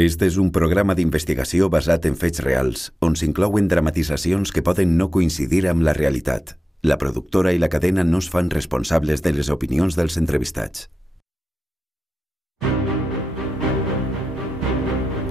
Este és un programa d'investigació basat en fets reals, on s'inclouen dramatitzacions que poden no coincidir amb la realitat. La productora i la cadena no es fan responsables de les opinions dels entrevistats.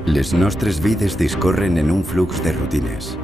Les nostres vides discorren en un flux de rutines.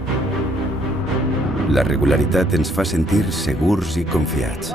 La regularitat ens fa sentir segurs i confiats.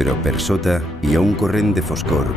Però per sota hi ha un corrent de foscor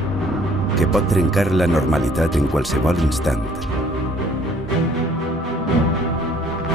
que pot trencar la normalitat en qualsevol instant.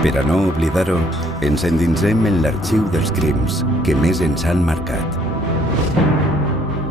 Per a no oblidar-ho, ens endinsem en l'arxiu dels crims que més ens han marcat.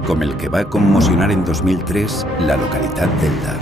Com el que va commocionar en 2003 la localitat d'Elda.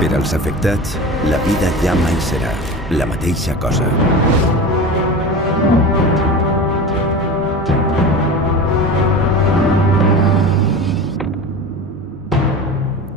Per als afectats, la vida ja mai serà la mateixa cosa.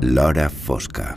L'hora fosca.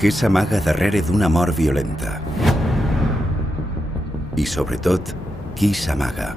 Què s'amaga darrere d'una mort violenta? I sobretot, qui s'amaga?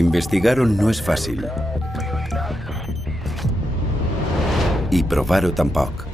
Investigar-ho no és fàcil. I provar-ho tampoc.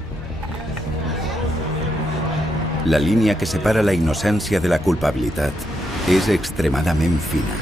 La línia que separa la innocència de la culpabilitat és extremadament fina.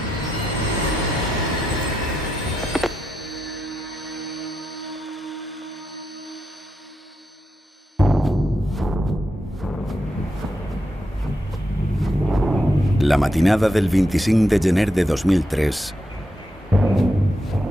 La matinada del 25 de gener de 2003,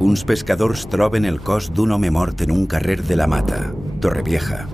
uns pescadors troben el cos d'un home mort en un carrer de la Mata, Torrevieja.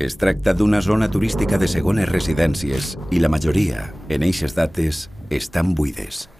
Es tracta d'una zona turística de segones residències i la majoria, en eixes dates, estan buides.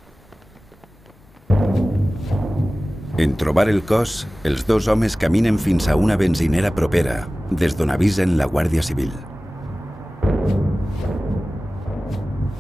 En trobar el cos, els dos homes caminen fins a una benzinera propera, des d'on avisen la Guàrdia Civil.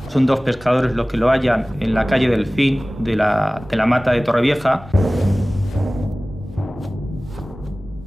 Son dos pescadores los que lo hallan en la calle del Fin de la, de la mata de Torrevieja.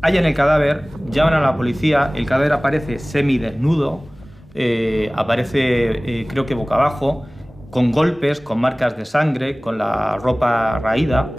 Hallan el cadáver, llaman a la policía, el cadáver aparece semidesnudo, eh, aparece eh, creo que boca abajo, con golpes, con marcas de sangre, con la ropa raída.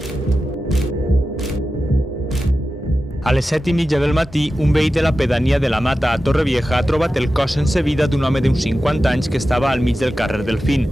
A les set i mitja del matí, un veí de la pedania de la Mata a Torrevieja ha trobat el cos sense vida d'un home d'uns 50 anys que estava al mig del carrer del Fin.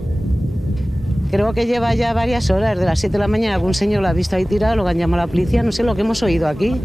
Creo que lleva ya varias horas, de las 7 de la mañana algún señor lo ha visto ahí tirado, lo han llamado a la policía, no sé lo que hemos oído aquí.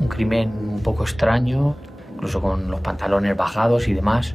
Un crimen un poco extraño, incluso con los pantalones bajados y demás.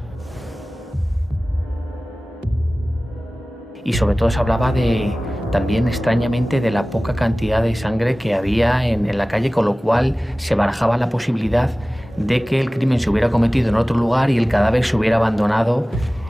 Y sobre todo se hablaba de también extrañamente de la poca cantidad de sangre que había en, la calle, con lo cual se barajaba la posibilidad de que el crimen se hubiera cometido en otro lugar y el cadáver se hubiera abandonado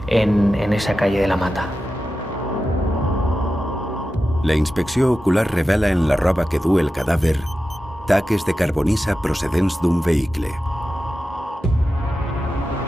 en, en esa calle de la Mata. La inspecció ocular revela en la roba que du el cadàver taques de carbonissa procedents d'un vehicle.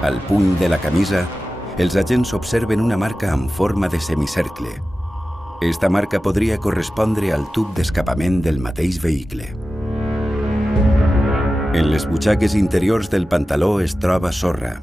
Al puny de la camisa, els agents observen una marca en forma de semicercle. Esta marca podria correspondre al tub d'escapament del mateix vehicle. En les butxaques interiors del pantaló es troba sorra.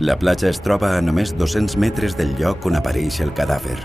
La platja es troba a només 200 metres del lloc on apareix el cadàver.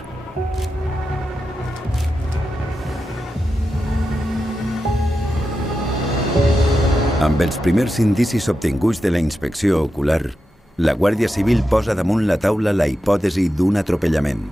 Amb els primers indicis obtinguts de la inspecció ocular, la Guàrdia Civil posa damunt la taula la hipòtesi d'un atropellament.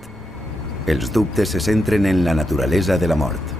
Els dubtes se centren en la naturalesa de la mort.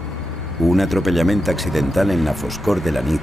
Un atropellament accidental en la foscor de la nit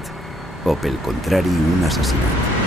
o, pel contrari, un assassinat.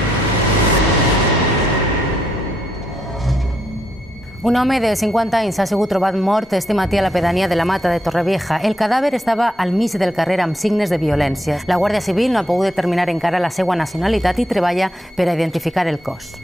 Un home de 50 anys ha sigut trobat mort este matí a la pedania de la Mata de Torrevieja. El cadàver estava al mig del carrer amb signes de violència. La Guàrdia Civil no ha pogut determinar encara la seva nacionalitat i treballa per a identificar el cos.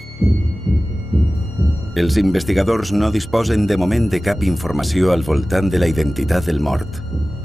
Els investigadors no disposen de moment de cap informació al voltant de la identitat del mort.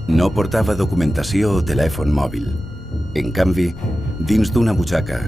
No portava documentació o telèfon mòbil. En canvi, Dins d'una butxaca,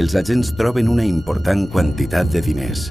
els agents troben una important quantitat de diners.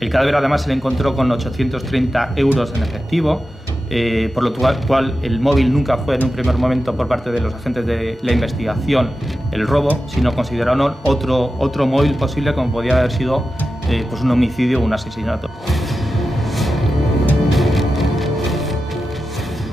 El cadáver además se le encontró con 830 euros en efectivo, eh, por lo cual el móvil nunca fue en un primer momento por parte de los agentes de la investigación el robo, sino consideraron otro, otro móvil posible como podía haber sido eh, pues un homicidio o un asesinato.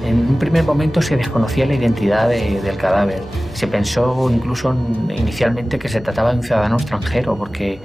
En un primer momento se desconocía la identidad del cadáver. Se pensó incluso inicialmente que se trataba de un ciudadano extranjero, porque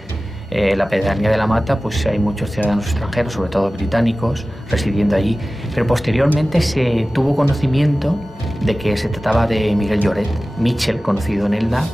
eh, la pedanía de la Mata, pues hay muchos ciudadanos extranjeros, sobre todo británicos, residiendo allí. Pero posteriormente se tuvo conocimiento de que se trataba de Miguel Lloret, Mitchell, conocido en Elda.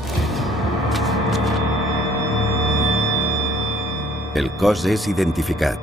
El cos és identificat.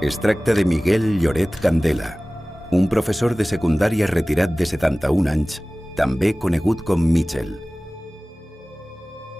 Es tracta de Miguel Lloret Candela, un professor de secundària retirat de 71 anys, també conegut com Mitchell.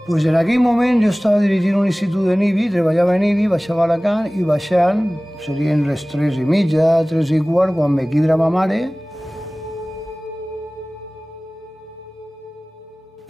Pues en aquell moment jo estava dirigint un institut de Nibi, treballava a Nibi, baixava a Alacant i baixant, serien les 3 i mitja, 3 i quart, quan me quidra ma mare,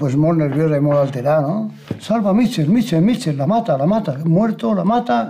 pues molt nerviosa i molt alterada, no? Salva, Mitchell, Mitchell, Mitchell, la mata, la mata, muerto, la mata,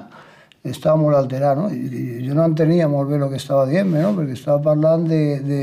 estava molt alterat, no? I, jo no entenia molt bé el que estava dient-me, no? Perquè estava parlant de, de,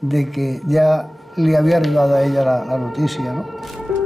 de que ja li havia arribat a ella la, la notícia, no?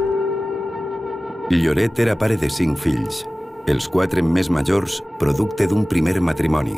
Lloret era pare de cinc fills, els quatre més majors, producte d'un primer matrimoni.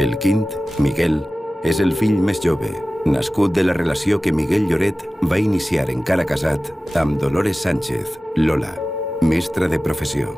El quint, Miguel, és el fill més jove, nascut de la relació que Miguel Lloret va iniciar encara casat amb Dolores Sánchez, Lola, mestra de professió.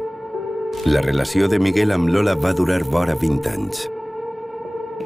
La relación de Miguel amb Lola va durar vora 20 años.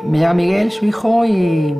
Me llama Miguel, su hijo, y,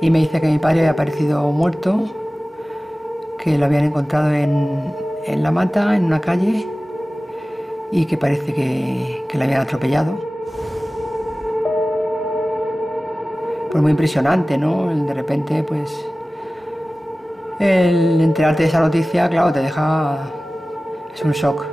me dice que mi padre había aparecido muerto, que lo habían encontrado en, la mata, en una calle, y que parece que, le habían atropellado. Pues muy impresionante, ¿no? De repente, pues, el enterarte de esa noticia, claro, te deja... es un shock.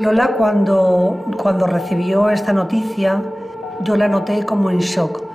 Lola cuando, cuando recibió esta noticia, yo la noté como en shock.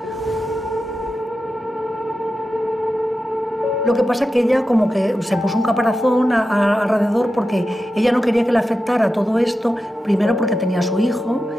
Lo que pasa es que ella como que se puso un caparazón alrededor porque ella no quería que le afectara todo esto, primero porque tenía a su hijo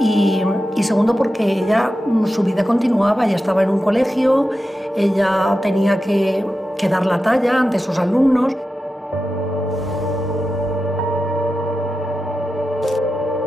y, segundo porque ella, su vida continuaba, ella estaba en un colegio, ella tenía que, que dar la talla ante sus alumnos.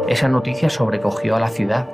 Esa noticia sobrecogió a la ciudad.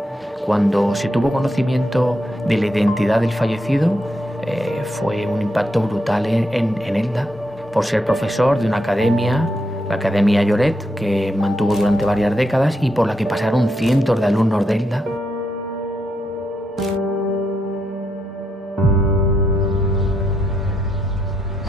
Cuando se tuvo conocimiento de la identidad del fallecido, eh, fue un impacto brutal en, Elda, por ser profesor de una academia, la Academia Lloret, que mantuvo durante varias décadas y por la que pasaron cientos de alumnos de Elda.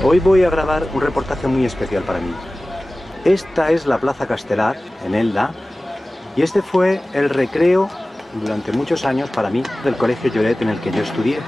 Hoy voy a grabar un reportaje muy especial para mí. Esta es la Plaza Castelar, en Elda, y este fue el recreo durante muchos años para mí del Colegio Lloret en el que yo estudié.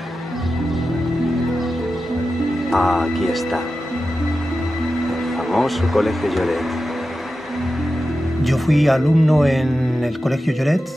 Aquí está, el famoso Colegio Lloret. Yo fui alumno en el Colegio Lloret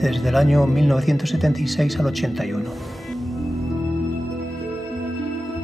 desde el año 1976 al 81.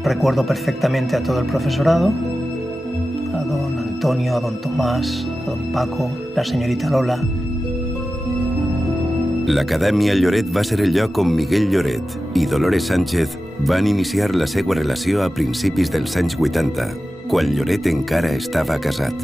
Recuerdo perfectamente a todo el profesorado, a don Antonio, a don Tomás, a don Paco, la señorita Lola, L'Acadèmia Lloret va ser el lloc on Miguel Lloret i Dolores Sánchez van iniciar la seva relació a principis dels anys 80, quan Lloret encara estava casat.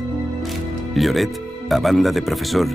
Lloret, a banda de professor,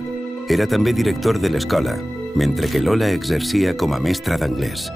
era també director de l'escola, mentre que Lola exercia com a mestra d'anglès.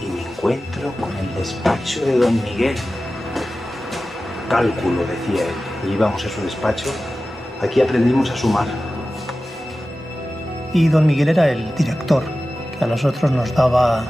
Y me encuentro con el despacho de don Miguel. Cálculo, decía él. Y íbamos a su despacho Aquí aprendimos a sumar. Y don Miguel era el director, a nosotros nos daba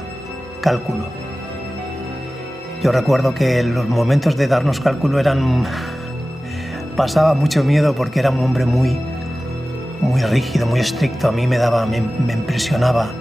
cálculo. Yo recuerdo que los momentos de darnos cálculo eran... pasaba mucho miedo porque era un hombre muy, muy rígido, muy estricto. A mí me daba, me, impresionaba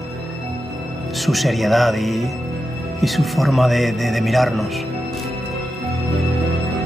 su seriedad y, su forma de, de mirarnos.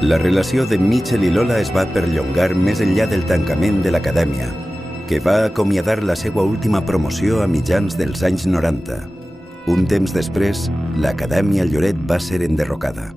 La relació de Mitchell i Lola es va perllongar més enllà del tancament de l'acadèmia, que va acomiadar la seva última promoció a mitjans dels anys 90. un temps després, l'Acadèmia Lloret va ser enderrocada.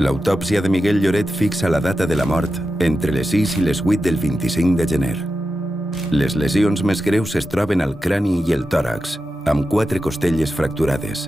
L'autòpsia de Miguel Lloret fixa la data de la mort entre les 6 i les 8 del 25 de gener. Les lesions més greus es troben al crani i el tòrax, amb quatre costelles fracturades.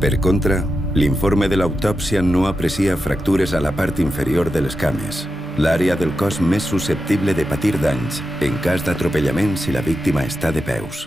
Per contra, l'informe de l'autòpsia no aprecia fractures a la part inferior de les cames, l'àrea del cos més susceptible de patir danys en cas d'atropellament si la víctima està de peus.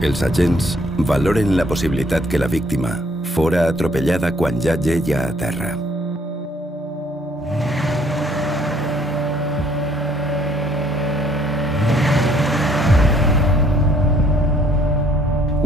Els agents valoren la possibilitat que la víctima fora atropellada quan ja geia a terra.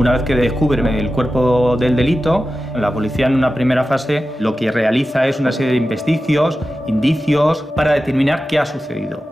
Una vez que descubren el cuerpo del delito, la policía en una primera fase lo que realiza es una serie de investigios, indicios, para determinar qué ha sucedido.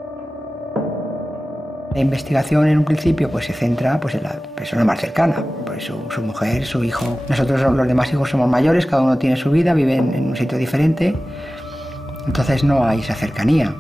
La investigación en un principio pues, se centra pues, en la persona más cercana, pues, su, mujer, su hijo. Nosotros los demás hijos somos mayores, cada uno tiene su vida, viven en un sitio diferente, entonces no hay esa cercanía.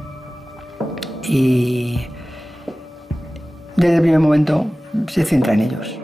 Y desde el primer momento se centra en ellos.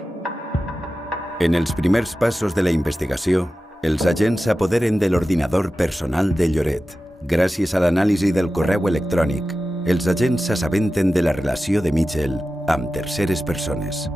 En els primers passos de la investigació, els agents s'apoderen de l'ordinador personal de Lloret, gràcies a l'anàlisi del correu electrònic els agents s'assabenten de la relació de Mitchell amb terceres persones.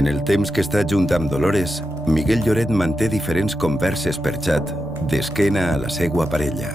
En el temps que està junt amb Dolores, Miguel Lloret manté diferents converses per xat d'esquena a la segua parella.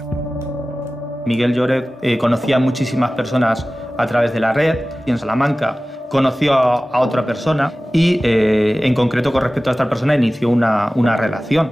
Miguel Lloret eh, conocía muchísimas personas a través de la red y en Salamanca conoció a, otra persona y eh, en concreto con respecto a esta persona inició una, una relación.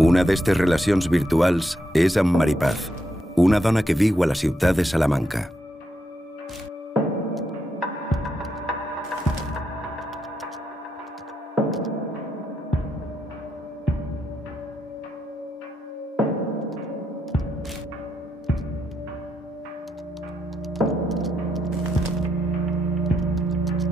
Una d'aquestes relacions virtuals és amb Maripaz, una dona que viu a la ciutat de Salamanca.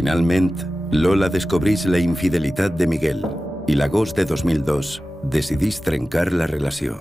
Finalment, Lola descobreix la infidelitat de Miguel i l'agost de 2002 decidís trencar la relació.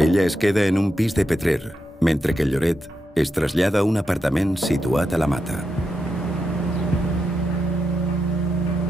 Ella es queda en un pis de Petrer, mentre que Lloret es trasllada a un apartament situat a la Mata.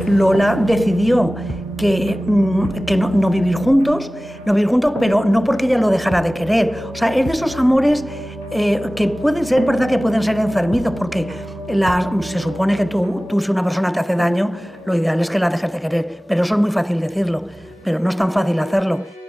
Lola decidió que, mm, que no, no, vivir juntos, no vivir juntos, pero no porque ella lo dejara de querer. O sea, es de esos amores eh, que pueden ser, verdad que pueden ser enfermizos, porque la, se supone que tú, tú, si una persona te hace daño, lo ideal es que la dejes de querer, pero eso es muy fácil decirlo, pero no es tan fácil hacerlo.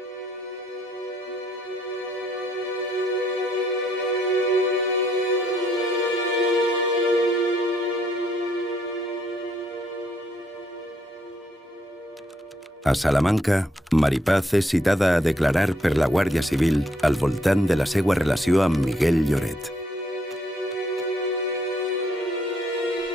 A Salamanca, Maripaz és citada a declarar per la Guàrdia Civil al voltant de la seva relació amb Miguel Lloret.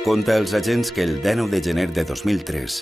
Conta als agents que el 19 de gener de 2003,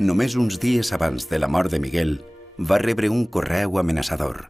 només uns dies abans de la mort de Miguel, va rebre un correu amenaçador.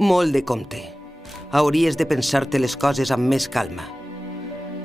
Molt de compte. Hauries de pensar-te les coses amb més calma.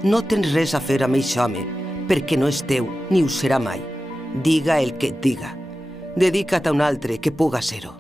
No tens res a fer amb això home, perquè no és teu ni ho serà mai. Diga el que diga. Dedica't a un altre que puga ser-ho.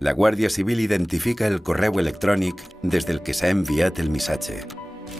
La Guàrdia Civil identifica el correu electrònic des del que s'ha enviat el missatge.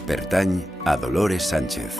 Pertany a Dolores Sánchez.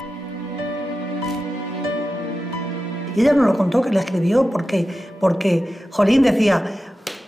Y ella nos lo contó, que le escribió, porque, porque Jolín decía,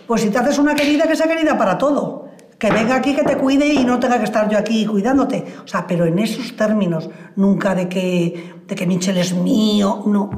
pues si te haces una querida, que sea querida para todo. Que venga aquí, que te cuide y no tenga que estar yo aquí cuidándote. O sea, pero en esos términos, nunca de que, de que Michel és mío, no.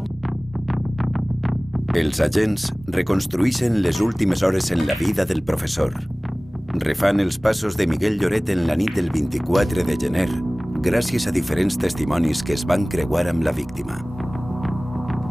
Els agents reconstruïxen les últimes hores en la vida del professor. Refan els passos de Miguel Lloret en la nit del 24 de gener, gràcies a diferents testimonis que es van creuar amb la víctima.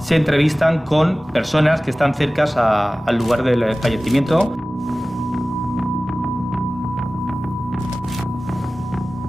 Se entrevistan con personas que están cercas a, al lugar del fallecimiento.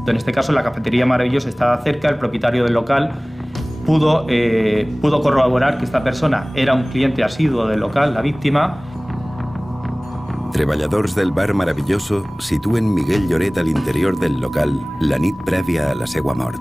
En este caso, la cafetería Maravillosa estaba cerca, el propietario del local pudo, eh, pudo corroborar que esta persona era un cliente asiduo del local, la víctima. Treballadors del bar Maravilloso situen Miguel Lloret a l'interior del local la nit prèvia a la seva mort.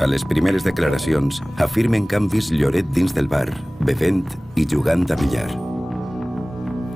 A les primeres declaracions afirmen que han vist Lloret dins del bar, bevent i jugant a billar.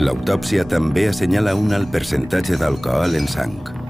L'autòpsia també assenyala un alt percentatge d'alcohol en sang.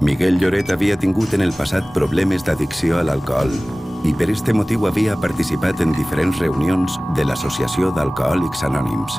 Miguel Lloret havia tingut en el passat problemes d'addicció a l'alcohol i per este motiu havia participat en diferents reunions de l'Associació d'Alcohòlics Anònims.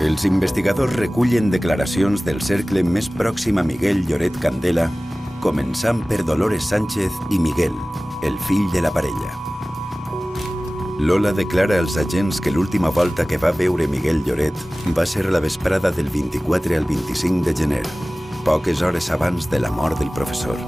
Els investigadors recullen declaracions del cercle més pròxim a Miguel Lloret Candela, començant per Dolores Sánchez i Miguel, el fill de la parella. Lola declara als agents que l'última volta que va veure Miguel Lloret va ser la vesprada del 24 al 25 de gener, poques hores abans de la mort del professor.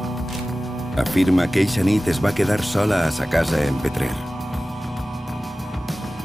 Afirma que eixa nit es va quedar sola a sa casa en Petrer.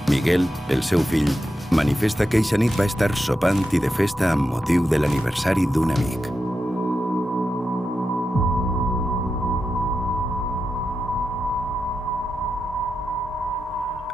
Miguel, el seu fill, manifesta que eixa nit va estar sopant i de festa amb motiu de l'aniversari d'un amic.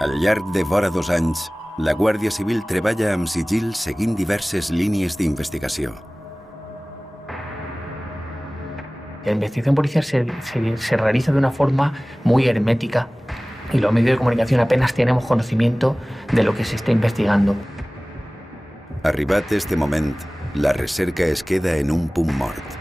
Al llarg de vora dos anys, la Guàrdia Civil treballa amb sigil seguint diverses línies d'investigació. La investigación policial se, se, se realiza de una forma muy hermética y los medios de comunicación apenas tenemos conocimiento de lo que se está investigando. Arribat este moment, la recerca es queda en un punt mort.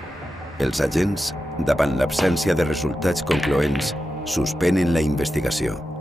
Els agents, davant l'absència de resultats concloents, suspenen la investigació.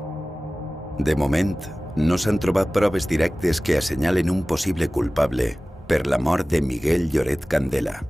De moment, no s'han trobat proves directes que assenyalen un possible culpable per la mort de Miguel Lloret Candela.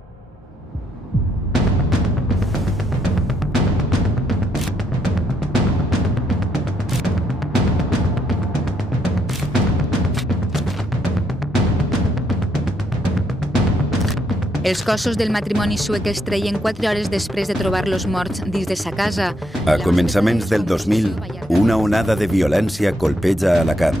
Els cossos del matrimoni suec els treien 4 hores després de trobar-los morts dins de sa casa. A començaments del 2000, una onada de violència colpeja Alacant.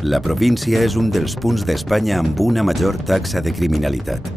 La província és un dels punts d'Espanya amb una major taxa de criminalitat.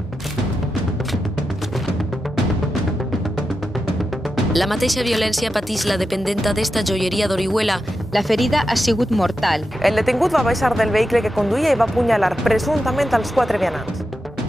La mateixa violència pateix la dependenta d'esta joieria d'Orihuela. La ferida ha sigut mortal. El detingut va baixar del vehicle que conduïa i va apunyalar presumptament als quatre vianants.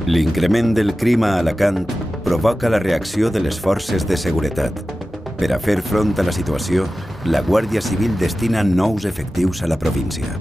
L'increment del crim a Alacant provoca la reacció de les forces de seguretat. Per a fer front a la situació, la Guàrdia Civil destina nous efectius a la província.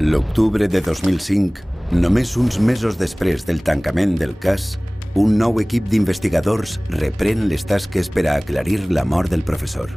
L'octubre de 2005, només uns mesos després del tancament del cas, un nou equip d'investigadors reprèn les tasques per a aclarir la mort del professor.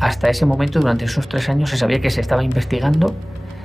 Hasta ese momento, durante esos tres años, se sabía que se estaba investigando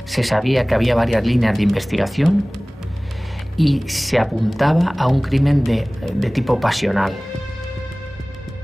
se sabía que había varias líneas de investigación y se apuntaba a un crimen de, de tipo pasional.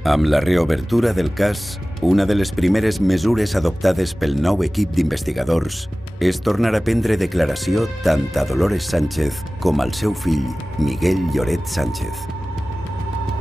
Amb la reobertura del cas, una de les primeres mesures adoptades pel nou equip d'investigadors és tornar a prendre declaració tant a Dolores Sánchez com al seu fill, Miguel Lloret Sánchez.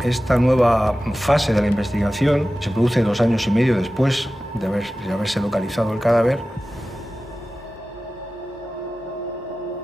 Esta nueva fase de la investigación se produce dos años y medio después de, haber, de haberse localizado el cadáver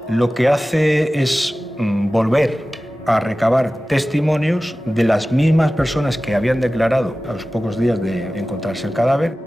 lo que hace es mm, volver a recabar testimonios de las mismas personas que habían declarado a los pocos días de encontrarse el cadáver.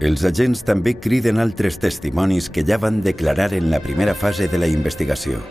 Els agents també criden altres testimonis que ja van declarar en la primera fase de la investigació.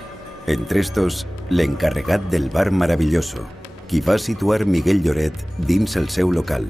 Entre estos, l'encarregat del bar Maravilloso, qui va situar Miguel Lloret dins el seu local.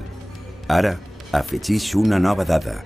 Ara afegeix una nova dada,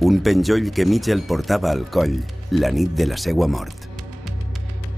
un penjoll que mig el portava al coll la nit de la segua mort.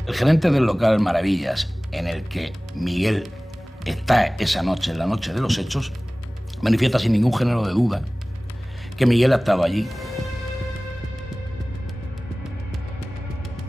El gerente del local Maravillas, en el que Miguel está esa noche, en la noche de los hechos, manifiesta sin ningún género de duda que Miguel ha estado allí.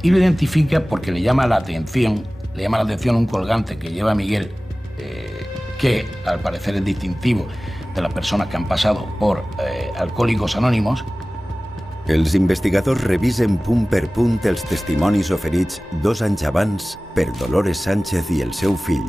Y lo identifica porque le llama la atención, le llama la atención un colgante que lleva Miguel, eh, que al parecer es distintivo de las personas que han pasado por eh, alcohólicos anónimos, Els investigadors revisen punt per punt els testimonis oferits dos anys per Dolores Sánchez y el seu fill.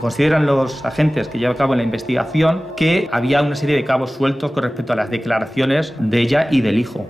Consideran los agentes que llevan a cabo la investigación que había una serie de cabos sueltos con respecto a las declaraciones de ella y del hijo.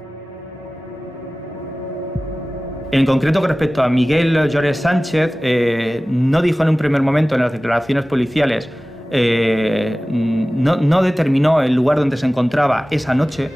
En concreto, con respecto a Miguel Llores Sánchez, eh, no dijo en un primer momento en las declaraciones policiales eh, no, determinó el lugar donde se encontraba esa noche,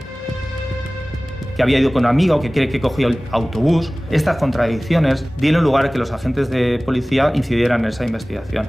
que había ido con un amigo, que quiere que cogió el autobús. Estas contradicciones dieron lugar a que los agentes de policía incidieran en esa investigación.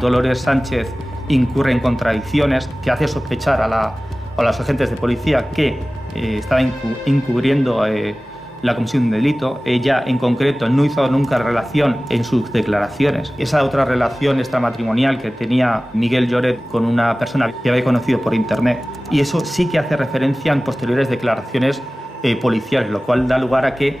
Dolores Sánchez incurre en contradicciones que hace sospechar a, la, los agentes de policía que eh, estaba encubriendo eh, la comisión de delito. Ella, en concreto, no hizo nunca relación en sus declaraciones. Esa otra relación extramatrimonial que tenía Miguel Lloret con una persona que había conocido por internet. Y eso sí que hace referencia en posteriores declaraciones eh, policiales, lo cual da lugar a que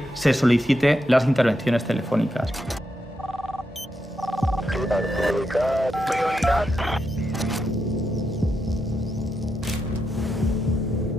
se solicite las intervenciones telefónicas.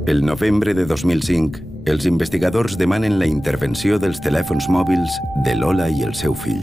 El novembre de 2005, els investigadors demanen la intervenció dels telèfons mòbils de Lola i el seu fill.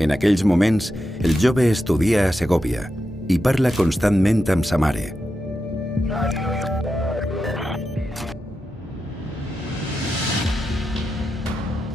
En aquells moments, el jove estudia a Segovia i parla constantment amb sa mare.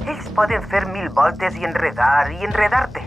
Ells poden fer mil voltes i enredar i enredar-te.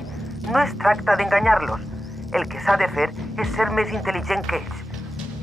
No es tracta d'enganyar-los. El que s'ha de fer és ser més intel·ligent que ells.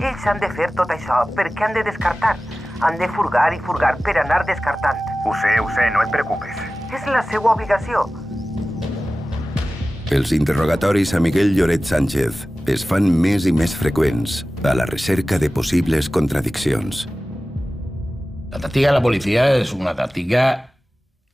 Ells han de fer tot això perquè han de descartar. Han de furgar i furgar per anar descartant. Ho sé, ho sé, no et preocupes. És la seva obligació. Els interrogatoris a Miguel Lloret Sánchez es fan més i més freqüents a la recerca de possibles contradiccions. La táctica de la policía es una táctica,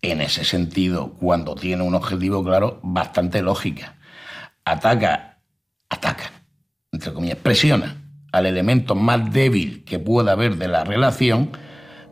en ese sentido, cuando tiene un objetivo claro, bastante lógica. Ataca, ataca, entre comillas, presiona al elemento más débil que pueda haber de la relación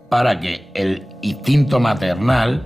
para que el instinto maternal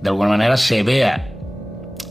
de alguna manera se vea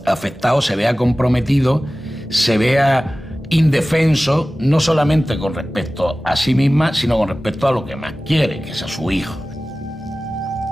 afectado, se vea comprometido, se vea indefenso, no solamente con respecto a sí misma, sino con respecto a lo que más quiere, que es a su hijo.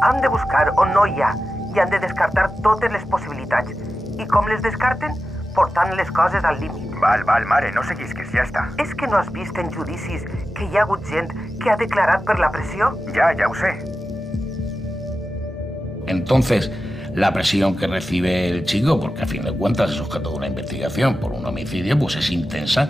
Han de buscar on no ha i han de descartar totes les possibilitats. I com les descarten? Portant les coses al límit. Val, val, mare, no seguisques, ja està. És que no has vist en judicis que hi ha hagut gent que ha declarat per la pressió? Ja, ja ho sé. Entonces, la presión que recibe el chico, porque a fin de cuentas es objeto de una investigación por un homicidio, pues es intensa.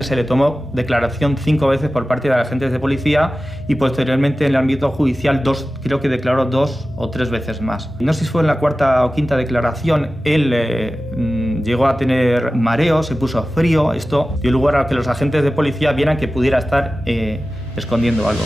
Se le tomó declaración cinco veces por parte de agentes de policía y posteriormente en el ámbito judicial dos, creo que declaró dos o tres veces más. No sé si fue en la cuarta o quinta declaración, él eh, mm, llegó a tener mareo, se puso frío, esto dio lugar a que los agentes de policía vieran que pudiera estar eh, escondiendo algo.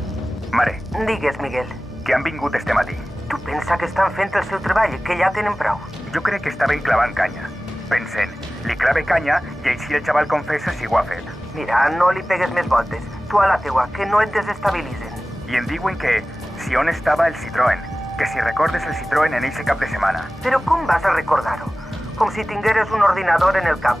Mare, Digues, Miguel. que han vingut este matí. Tu pensa que estan fent el seu treball, que ja tenen prou? Jo crec que estaven clavant canya. Pensent, li clave canya i així el xaval confessa si ho ha fet. Mira, no li pegues més voltes. Tu a la teua, que no et desestabilitzen. I em diuen que si on estava el Citroën, que si recordes el Citroën en eixe cap de setmana. Però com vas a recordar-ho? Com si tingueres un ordinador en el cap,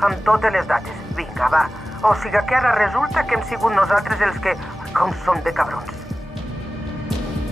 amb totes les dates. Vinga, va. O sigui que ara resulta que hem sigut nosaltres els que... Com som de cabrons.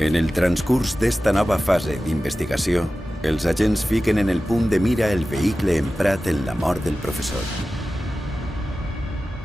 En el transcurs d'esta nova fase d'investigació, els agents fiquen en el punt de mira el vehicle emprat en la mort del profesor.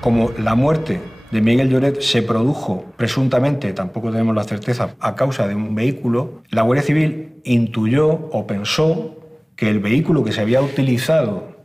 Como la muerte de Miguel Lloret se produjo presuntamente, tampoco tenemos la certeza, a causa de un vehículo, la Guardia Civil intuyó o pensó que el vehículo que se había utilizado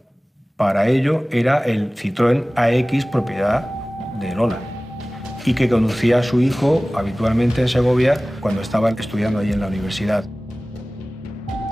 para ello era el Citroën AX propiedad de Lola y que conducía a su hijo habitualmente en Segovia cuando estaba estudiando allí en la universidad.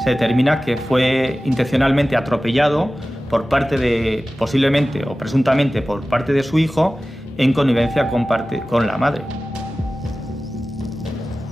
Se determina que fue intencionalmente atropellado por parte de, posiblemente o presuntamente por parte de su hijo, en connivencia con, parte, con la madre.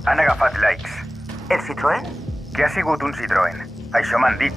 Han agafat likes. El Citroën? Que ha sigut un Citroën. Això m'han dit.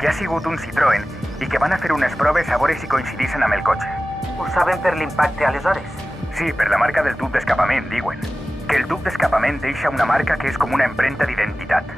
Que ha sigut un Citroën i que van a fer unes proves a veure si coincidissin amb el cotxe. Ho saben per l'impacte aleshores? Sí, per la marca del tub d'escapament, diuen. Que el tub d'escapament deixa una marca que és com una empremta d'identitat.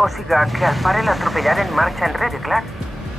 O sigui que el pare l'atropellaren marxa enrere, clar.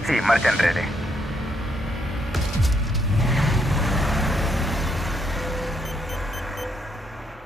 Sí, marxa enrere.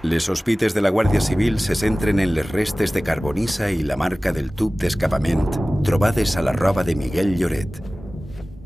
Les sospites de la Guàrdia Civil se centren en les restes de carbonissa i la marca del tub d'escapament trobades a la roba de Miguel Lloret.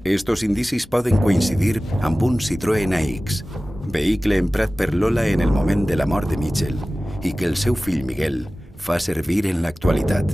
Estos indicis poden coincidir amb un Citroën AX, vehicle emprat per Lola en el moment de la mort de Mitchell i que el seu fill Miguel fa servir en l'actualitat.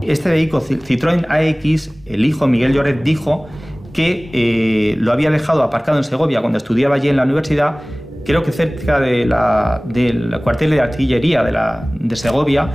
Este vehículo Citroën AX, el hijo Miguel Lloret dijo que eh, lo había dejado aparcado en Segovia cuando estudiaba allí en la universidad, creo que cerca del cuartel de artillería de, de Segovia,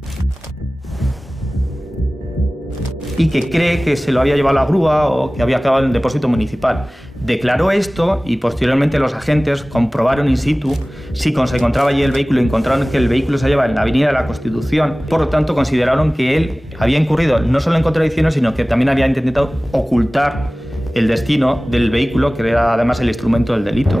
y que cree que se lo había llevado a la grúa o que había acabado en el depósito municipal. Declaró esto y posteriormente los agentes comprobaron in situ si se encontraba allí el vehículo encontraron que el vehículo se llevaba en la Avenida de la Constitución. Por lo tanto, consideraron que él había incurrido no solo en contradicciones, sino que también había intentado ocultar el destino del vehículo, que era además el instrumento del delito.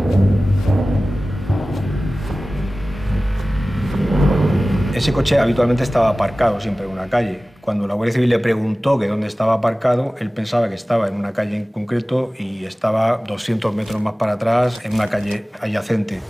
Ese coche habitualmente estaba aparcado siempre en una calle. Cuando la Guardia Civil le preguntó que dónde estaba aparcado, él pensaba que estaba en una calle en concreto y estaba 200 metros más para atrás en una calle adyacente.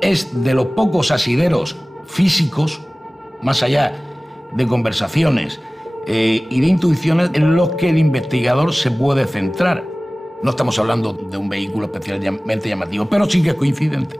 Es de los pocos asideros físicos, más allá de conversaciones eh, y de intuiciones, en los que el investigador se puede centrar. No estamos hablando de un vehículo especialmente llamativo, pero sí que es coincidente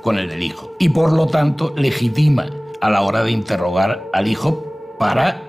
con el del hijo. Y por lo tanto legitima a la hora de interrogar al hijo para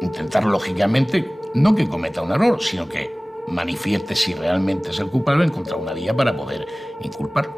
intentar, lógicamente, no que cometa un error, sino que manifieste si realmente es el culpable, encontrar una vía para poder inculpar.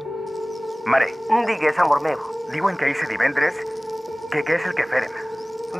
Mare. Digues, amor meu. Diuen que ese divendres que què és el que feren.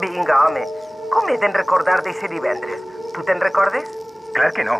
Vinga, home, com he d'en recordar d'eixe divendres? Tu te'n recordes? Clar que no,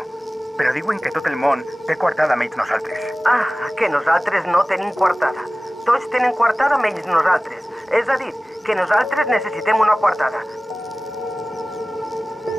però diuen que tot el món té coartada menys nosaltres. Ah, que nosaltres no tenim coartada. Tots tenen coartada menys nosaltres. És a dir, que nosaltres necessitem una coartada.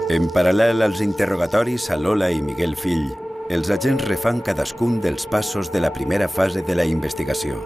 En paral·lel als interrogatoris a Lola i Miguel Fill, els agents refan cadascun dels passos de la primera fase de la investigació.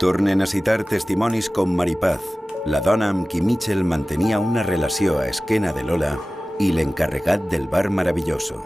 Tornen a citar testimonis com Maripaz, la dona amb qui Mitchell mantenia una relació a esquena de Lola i l'encarregat del bar Maravilloso.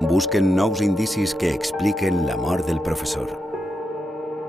Busquen nous indicis que expliquen la mort del profesor.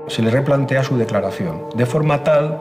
Se le replantea su declaración, de forma tal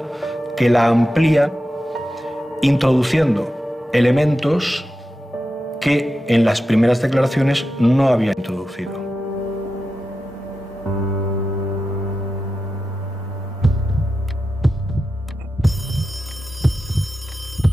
que la amplía introduciendo elementos que en las primeras declaraciones no había introducido.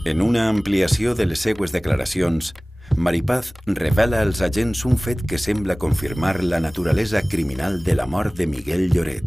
En una ampliació de les seues declaracions, Maripaz revela als agents un fet que sembla confirmar la naturalesa criminal de la mort de Miguel Lloret.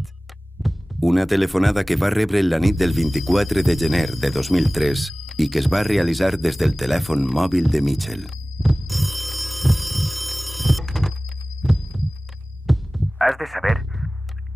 Una telefonada que va rebre la nit del 24 de gener de 2003 i que es va realitzar des del telèfon mòbil de Mitchell. Has de saber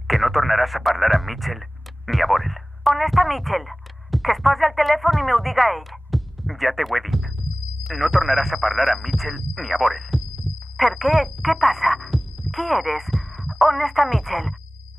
que no tornaràs a parlar amb Mitchell ni a veure'l. On està Mitchell? Que es posi al telèfon i me ho diga ell. Ja te ho he dit. No tornaràs a parlar amb Mitchell ni a veure'l. Per què? Què passa? Qui eres? On està Mitchell?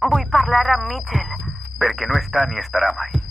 Vull parlar amb Mitchell. Perquè no està ni estarà mai.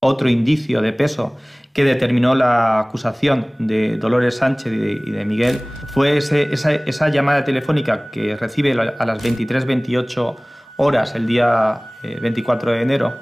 Otro indicio de peso que determinó la acusación de Dolores Sánchez y de, Miguel fue ese, esa, esa, llamada telefónica que recibe a las 23.28 horas el día eh, 24 de enero,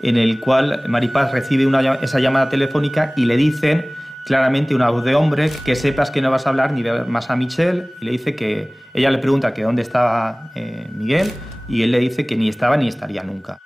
en el cual Maripaz recibe una, esa llamada telefónica y le dicen claramente una voz de hombre que sepas que no vas a hablar ni ver más a Michelle y le dice que ella le pregunta que dónde estaba eh, Miguel y él le dice que ni estaba ni estaría nunca.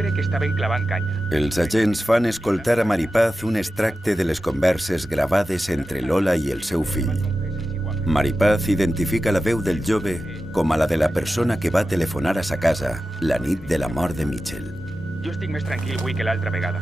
Crec que estaven clavant canya. Els agents fan escoltar a Maripaz un extracte de les converses gravades entre Lola i el seu fill. Maripaz identifica la veu del jove com a la de la persona que va telefonar a sa casa la nit de la mort de Mitchell. Jo estic més tranquil avui que l'altra vegada.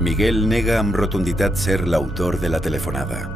Miguel nega amb rotunditat ser l'autor de la telefonada.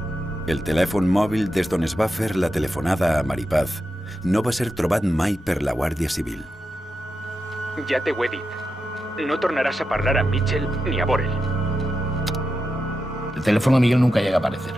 El telèfon mòbil des d'on es va fer la telefonada a Maripaz no va ser trobat mai per la Guàrdia Civil. Ja te ho he dit. No tornaràs a parlar amb Mitchell ni a veure'l. El teléfono de Miguel nunca llega a aparecer.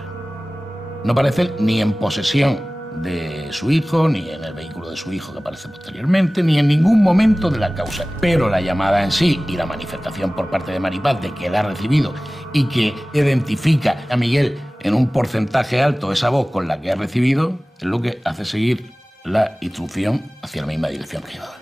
No aparece ni en posesión de su hijo, ni en el vehículo de su hijo que aparece posteriormente, ni en ningún momento de la causa. Pero la llamada en sí y la manifestación por parte de Maripaz de que la ha recibido y que identifica a Miguel en un porcentaje alto esa voz con la que ha recibido, es lo que hace seguir la instrucción hacia la misma dirección que llevaba.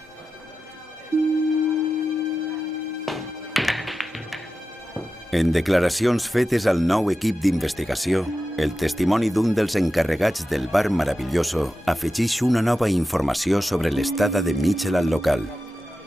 En declaracions fetes al nou equip d'investigació, el testimoni d'un dels encarregats del bar Maravilloso afegeix una nova informació sobre l'estada de Mitchell al local.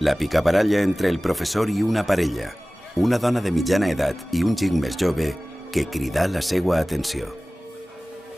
La picabaralla entre el professor i una parella, una dona de mitjana edat i un xic més jove que cridà la seva atenció.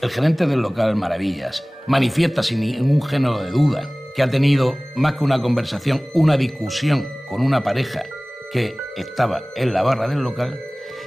El gerente del local Maravillas manifiesta sin ningún género de duda que ha tenido más que una conversación, una discusión con una pareja que estaba en la barra del local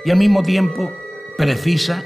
y al mismo tiempo precisa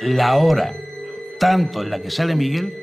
la hora, tanto en la que sale Miguel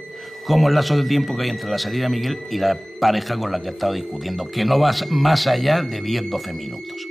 como el lazo de tiempo que hay entre la salida de Miguel y la pareja con la que ha estado discutiendo, que no va más allá de 10-12 minutos.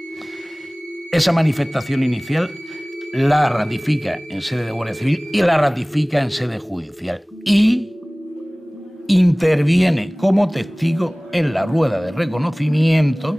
Esa manifestación inicial la ratifica en sede de Guardia Civil y la ratifica en sede judicial. Y interviene como testigo en la rueda de reconocimiento,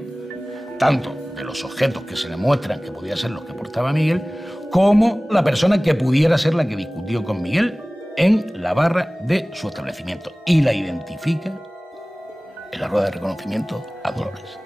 tanto de los objetos que se le muestran que podía ser los que portaba Miguel, como la persona que pudiera ser la que discutió con Miguel en la barra de su establecimiento. Y la identifica en la rueda de reconocimiento a Dolores.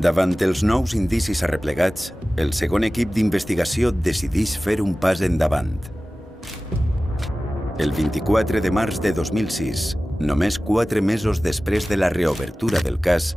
Davant els nous indicis arreplegats, el segon equip d'investigació decideix fer un pas endavant. El 24 de març de 2006, només quatre mesos després de la reobertura del cas,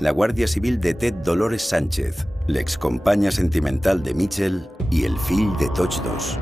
la Guàrdia Civil deté Dolores Sánchez, l'excompanya sentimental de Mitchell i el fill de tots dos.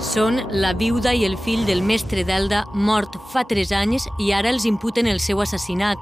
Són la viuda i el fill del mestre d'Elda, mort fa 3 anys i ara els imputen el seu assassinat.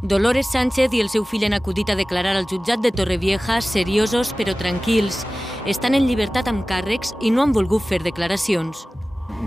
Dolores Sánchez i el seu fill han acudit a declarar al jutjat de Torrevieja seriosos però tranquils. Estan en llibertat amb càrrecs i no han volgut fer declaracions.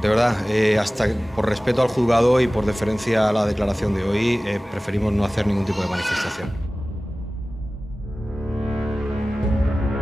De verdad, eh, hasta por respeto al juzgado y por deferencia a la declaración de hoy, eh, preferimos no hacer ningún tipo de manifestación.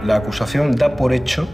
La acusación da por hecho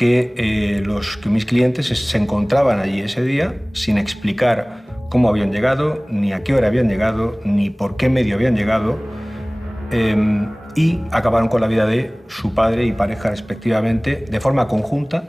que, eh, los, que mis clientes se encontraban allí ese día sin explicar cómo habían llegado, ni a qué hora habían llegado, ni por qué medio habían llegado, eh, y acabaron con la vida de su padre y pareja respectivamente de forma conjunta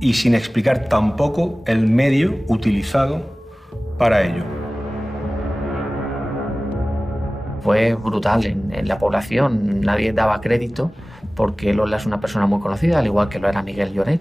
y sin explicar tampoco el medio utilizado para ello. Fue brutal en la población, nadie daba crédito porque Lola es una persona muy conocida, al igual que lo era Miguel Lloret,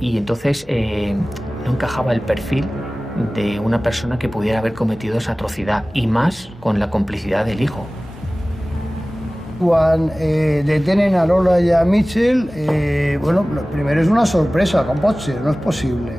y entonces eh, no encajaba el perfil de una persona que pudiera haber cometido esa atrocidad, y más con la complicidad del hijo. Quan eh, detenen a Lola i a Mitchell, eh, bueno, primero es una sorpresa, ser? No és possible.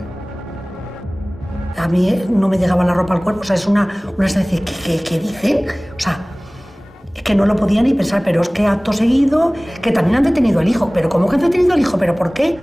A mí no me llegaba la ropa al cuerpo, o sea, es una, una sensación, ¿qué, qué, qué dicen? O sea, es que no lo podía ni pensar, pero es que acto seguido, que también han detenido al hijo. ¿Pero cómo que han detenido al hijo? ¿Pero por qué?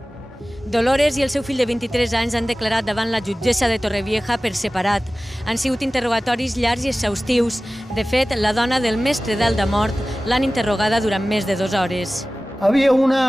Dolores i el seu fill de 23 anys han declarat davant la jutgessa de Torrevieja per separat. Han sigut interrogatoris llargs i exhaustius. De fet, la dona del mestre d'Elda mort l'han interrogada durant més de dues hores. Havia una,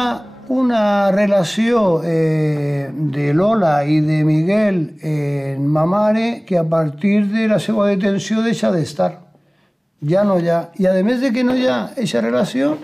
una relació eh, de Lola i de Miguel en ma mare que a partir de la seva detenció deixa d'estar. Ja no hi ha. I a més de que no hi ha aquesta relació,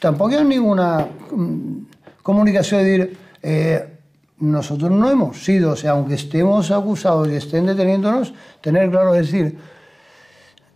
tampoc hi ha ninguna mm, comunicació de dir eh, nosotros no hemos sido, o sea, aunque estemos acusados y estén deteniéndonos, tener claro, es decir,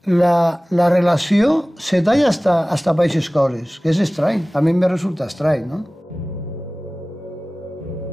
la, la relació se talla hasta, hasta países coses, que és estrany, a mi me resulta estrany, ¿no?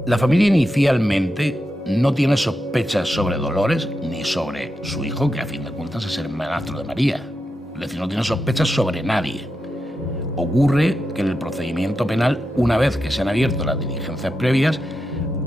La familia inicialmente no tiene sospechas sobre Dolores ni sobre su hijo, que a fin de cuentas es el hermanastro de María. Es decir, no tiene sospechas sobre nadie. Ocurre que en el procedimiento penal, una vez que se han abierto las diligencias previas,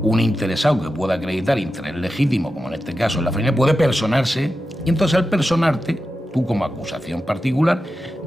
un interesado que pueda acreditar interés legítimo, como en este caso en la familia, puede personarse y entonces al personarte, tú como acusación particular,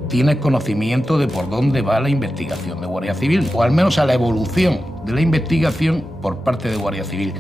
tienes conocimiento de por dónde va la investigación de Guardia Civil, o al menos a la evolución de la investigación por parte de Guardia Civil.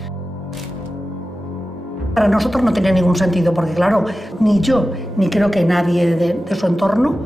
Para nosotros no tenía ningún sentido, porque claro, ni yo, ni creo que nadie de, su entorno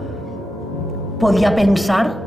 podía pensar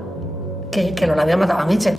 que, que lo había matado a Mitchell.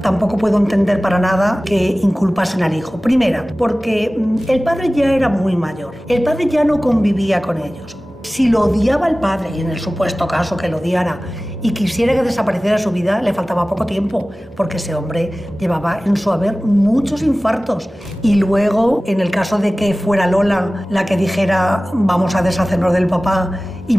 Tampoco puedo entender para nada que inculpasen al hijo. Primera, porque mm, el padre ya era muy mayor. El padre ya no convivía con ellos. Si lo odiaba el padre, y en el supuesto caso que lo odiara, y quisiera que desapareciera su vida, le faltaba poco tiempo, porque ese hombre llevaba en su haber muchos infartos. Y luego, en el caso de que fuera Lola la que dijera, vamos a deshacernos del papá y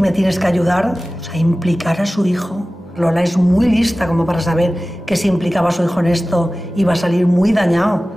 me tienes que ayudar, o sea, implicar a su hijo. Lola es muy lista como para saber que si implicaba a su hijo en esto iba a salir muy dañado.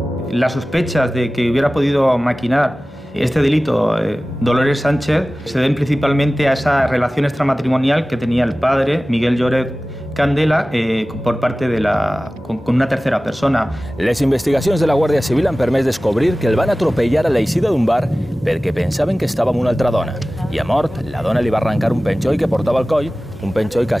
Las sospechas de que hubiera podido maquinar este delito, eh, Dolores Sánchez, se deben principalmente a esa relación extramatrimonial que tenía el padre, Miguel Lloret Candela, eh, por parte de la, con, con, una tercera persona. Les investigacions de la Guàrdia Civil han permès descobrir que el van atropellar a l'eixida d'un bar perquè pensaven que estava amb una altra dona. I a mort, la dona li va arrencar un penjoll que portava al coll, un penjoll que ha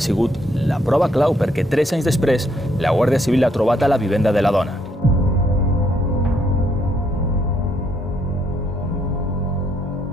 sigut la prova clau perquè tres anys després la Guàrdia Civil l'ha trobat a la vivenda de la dona.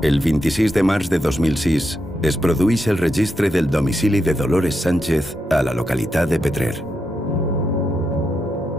El 26 de març de 2006 es el registre del domicili de Dolores Sánchez a la localitat de Petrer.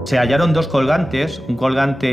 Se hallaron dos colgantes, un colgante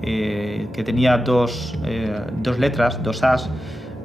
eh, que tenía dos, eh, dos, letras, dos As,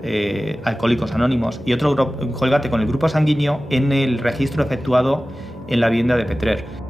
eh, alcohólicos anónimos, y otro colgante con el grupo sanguíneo en el registro efectuado en la vivienda de Petrer.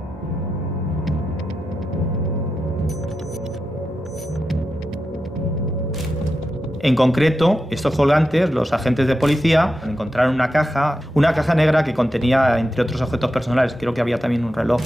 En concreto, estos colgantes, los agentes de policía encontraron una caja, una caja negra que contenía, entre otros objetos personales, creo que había también un reloj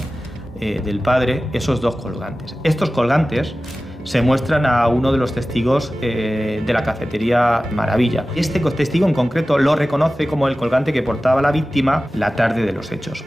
eh, del padre, esos dos colgantes. Estos colgantes se muestran a uno de los testigos eh, de la cafetería Maravilla. Este testigo en concreto lo reconoce como el colgante que portaba la víctima la tarde de los hechos.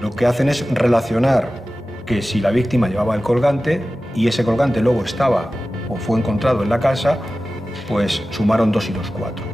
Lo que hacen es relacionar que si la víctima llevaba el colgante y ese colgante luego estaba o fue encontrado en la casa, pues sumaron dos y dos cuatro.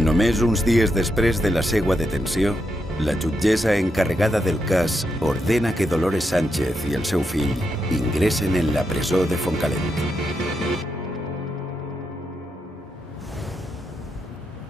Només uns dies després de la seva detenció, la jutgessa encarregada del cas ordena que Dolores Sánchez i el seu fill ingressen en la presó de Fontcalent.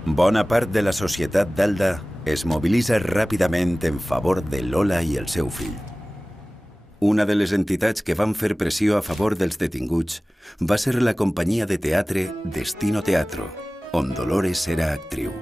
Bona part de la societat d'Alda es mobilitza ràpidament en favor de Lola i el seu fill. Una de les entitats que van fer pressió a favor dels detinguts va ser la companyia de teatre Destino Teatro, on Dolores era actriu.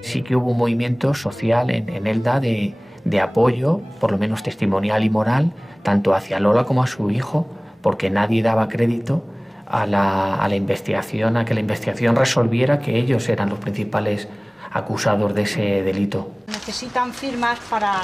Sí que hubo un movimiento social en, en Elda de, de apoyo, por lo menos testimonial y moral, tanto hacia Lola como a su hijo, porque nadie daba crédito a la, a la investigación, a que la investigación resolviera que ellos eran los principales acusados de ese delito. Necesitan firmas para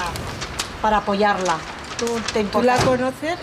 para apoyarla. ¿Tú, te ¿Tú la conoces?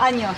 Años.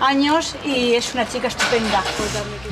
Años i és una xica estupenda.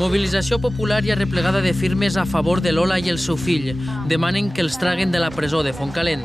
Mobilització popular i arreplegada de firmes a favor de Lola i el seu fill. Demanen que els traguen de la presó de Fontcalent.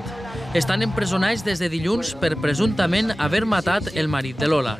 Estan empresonats des de dilluns per presumptament haver matat el marit de Lola.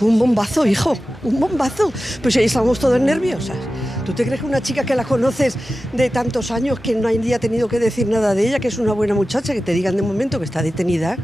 Un bombazo, hijo, un bombazo. Pues ahí estamos todos nerviosas. ¿Tú te crees que una chica que la conoces de tantos años, que no haya tenido que decir nada de ella, que es una buena muchacha, que te digan de momento que está detenida?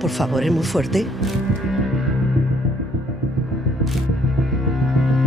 Por favor, es muy fuerte.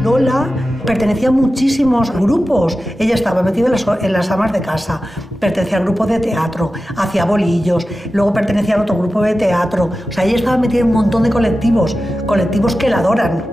Lola pertenecía a muchísimos grupos. Ella estaba metida en las, en las, amas de casa, pertenecía al grupo de teatro, hacía bolillos, luego pertenecía al otro grupo de teatro. O sea, ella estaba metida en un montón de colectivos, colectivos que la adoran.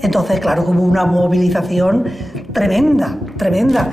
Entonces, claro, hubo una movilización tremenda, tremenda.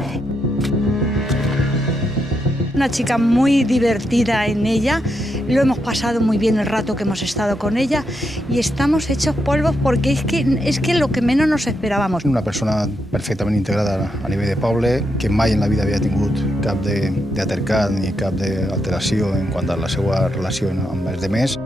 Una chica muy divertida en ella, lo hemos pasado muy bien el rato que hemos estado con ella y estamos hechos polvos porque es que, es que lo que menos nos esperábamos. Una persona perfectament integrada a nivell de poble, que mai en la vida havia tingut cap d'atercat ni cap d'alteració en quant a la seva relació amb els demés.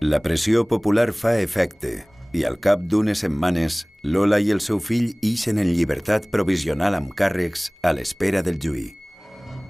La pressió popular fa efecte i al cap d'unes setmanes Lola i el seu fill ixen en llibertat provisional amb càrrecs a l'espera del juí.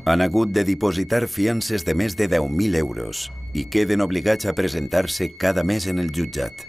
Han hagut de dipositar fiances de més de 10.000 euros i queden obligats a presentar-se cada mes en el jutjat.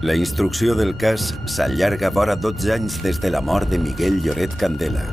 La instrucció del cas s'allarga vora 12 anys des de la mort de Miguel Lloret Candela,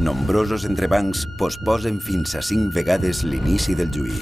nombrosos entrebancs posposen fins a cinc vegades l'inici del juí.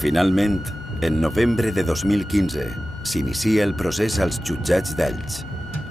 Finalment, en novembre de 2015, s'inicia el procés als jutjats d'Ells.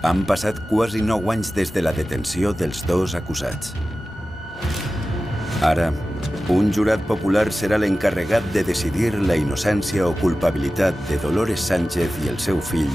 Han passat quasi 9 anys des de la detenció dels dos acusats. Ara, un jurat popular serà l'encarregat de decidir la innocència o culpabilitat de Dolores Sánchez i el seu fill,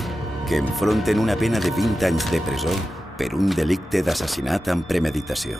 que enfronten una pena de 20 anys de presó per un delicte d'assassinat amb premeditació.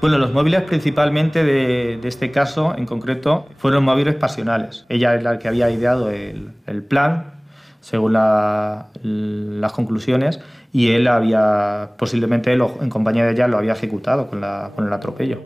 Bueno, los móviles principalmente de, de, este caso en concreto fueron móviles pasionales. Ella es la que había ideado el, el plan, según la, las conclusiones, y él había, posiblemente él, en compañía de ella, lo había ejecutado con, con el atropello.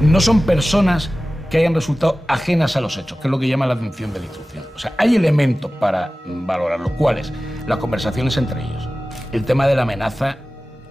No son personas que hayan resultado ajenas a los hechos, que es lo que llama la atención de la instrucción. O sea, hay elementos para valorar los cuales las conversaciones entre ellos, el tema de la amenaza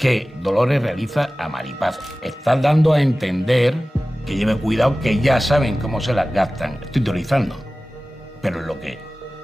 que Dolores realiza a Maripaz. Está dando a entender que lleve cuidado, que ya saben cómo se las gastan. Estoy teorizando. Pero lo que,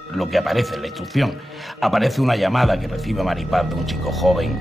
lo que aparece en la instrucción, aparece una llamada que recibe Maripaz de un chico joven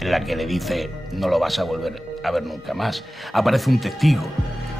en la que le dice no lo vas a volver a ver nunca más. Aparece un testigo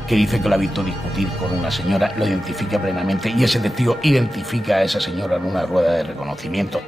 que dice que lo ha visto discutir con una señora, lo identifica plenamente y ese testigo identifica a esa señora en una rueda de reconocimiento.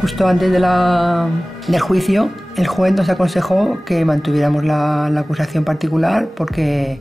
Justo antes del juicio, el juez nos aconsejó que mantuviéramos la, acusación particular porque,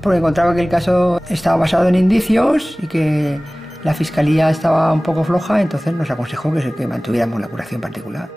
porque encontraba que el caso estaba basado en indicios y que la fiscalía estaba un poco floja, entonces nos aconsejó que, que mantuviéramos la acusación particular.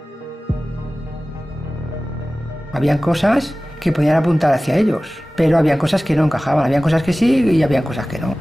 Habían cosas que podían apuntar hacia ellos, pero había cosas que no encajaban, habían cosas que sí y había cosas que no.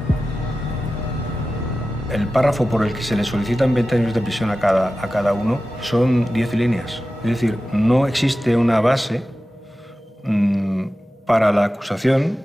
El párrafo por el que se le solicitan 20 años de prisión a cada, a cada uno son 10 líneas. Es decir, no existe una base mmm, para la acusación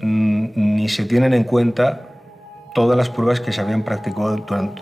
mmm, ni se tienen en cuenta todas las pruebas que se habían practicado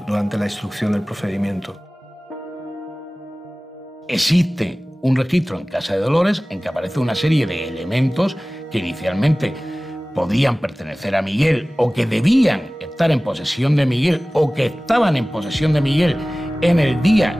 durante la instrucción del procedimiento. Existe un registro en Casa de Dolores en que aparece una serie de elementos que inicialmente podían pertenecer a Miguel o que debían estar en posesión de Miguel o que estaban en posesión de Miguel en el día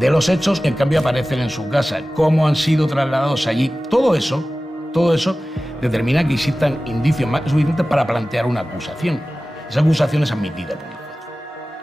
de los hechos, en cambio aparecen en su casa, cómo han sido trasladados allí. Todo eso, todo eso determina que existan indicios más suficientes para plantear una acusación. Esa acusación es admitida por el juez.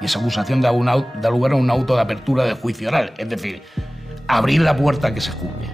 Y esa acusación da, una, da lugar a un auto de apertura de juicio oral, es decir, abrir la puerta que se juzgue.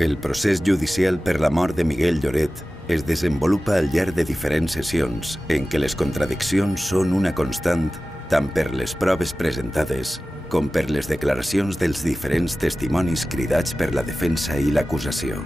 El procés judicial per la mort de Miguel Lloret es desenvolupa al llarg de diferents sessions en què les contradiccions són una constant tant per les proves presentades com per les declaracions dels diferents testimonis cridats per la defensa i l'acusació.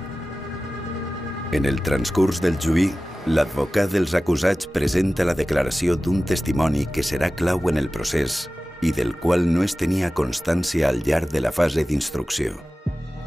En el transcurs del juí, l'advocat dels acusats presenta la declaració d'un testimoni que serà clau en el procés i del qual no es tenia constància al llarg de la fase d'instrucció.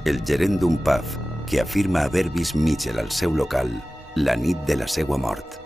El gerent d'un pub que afirma haver vist Mitchell al seu local la nit de la seva mort.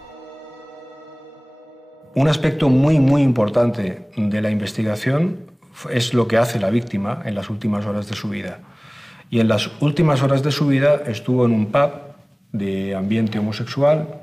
Un aspecto muy, muy importante de la investigación es lo que hace la víctima en las últimas horas de su vida. Y en las últimas horas de su vida estuvo en un pub de ambiente homosexual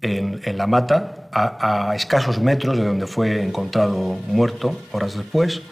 en, La Mata, a escasos metros de donde fue encontrado muerto horas después.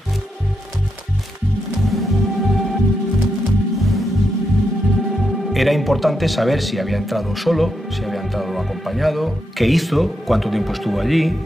Era importante saber si había entrado solo, si había entrado acompañado, qué hizo, cuánto tiempo estuvo allí.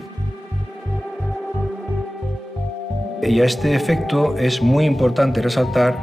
Y a este efecto es muy importante resaltar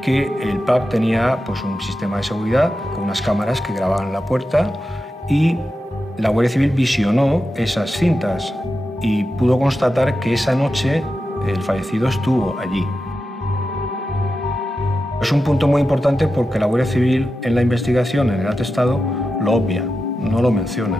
que el pub tenía pues, un sistema de seguridad con unas cámaras que grababan la puerta y la Guardia Civil visionó esas cintas y pudo constatar que esa noche el fallecido estuvo allí. Es un punto muy importante porque la Guardia Civil en la investigación, en el atestado, lo obvia, no lo menciona,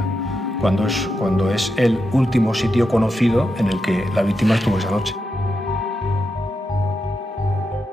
cuando es, cuando es el último sitio conocido en el que la víctima estuvo esa noche.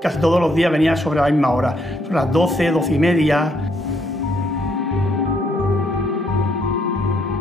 Casi todos los días venía sobre la misma hora, sobre las 12, 12 y media.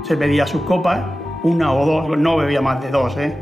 Se pedía sus copas, una o dos, no bebía más de dos, ¿eh?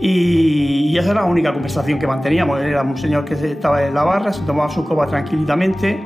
Y, esa era la única conversación que manteníamos. Era un señor que estaba en la barra, se tomaba su copa tranquilamente,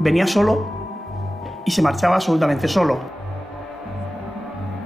venía solo y se marchaba absolutamente solo.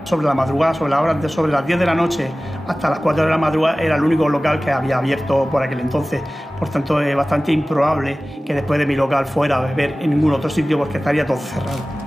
Sobre la madrugada, sobre, sobre las 10 de la noche hasta las 4 de la madrugada era el único local que había abierto por aquel entonces. Por tanto, es bastante improbable que después de mi local fuera a beber en ningún otro sitio porque estaría todo cerrado.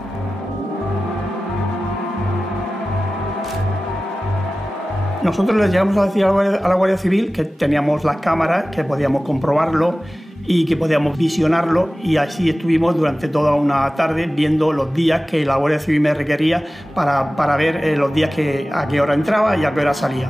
Nosotros les llegamos a decir a la Guardia Civil que teníamos las cámaras, que podíamos comprobarlo y que podíamos visionarlo y así estuvimos durante toda una tarde viendo los días que la Guardia Civil me requería para, para ver eh, los días que, a qué hora entraba y a qué hora salía.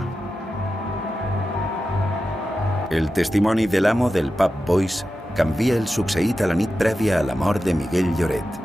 El testimoni de l'amo del pub Boys canvia el succeït a la nit prèvia a la mort de Miguel Lloret.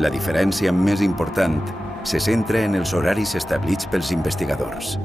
La diferència més important se centra en els horaris establits pels investigadors.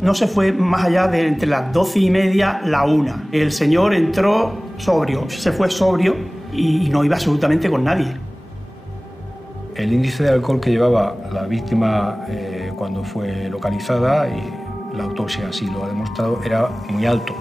No se fue más allá de entre las doce y media, la una. El señor entró sobrio, se fue sobrio y no iba absolutamente con nadie. El índice de alcohol que llevaba la víctima eh, cuando fue localizada, y la autopsia así lo ha demostrado, era muy alto.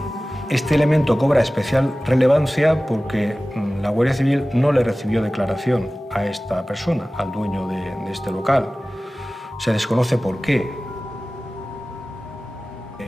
Este elemento cobra especial relevancia porque mm, la Guardia Civil no le recibió declaración a esta persona, al dueño de, de este local. Se desconoce por qué.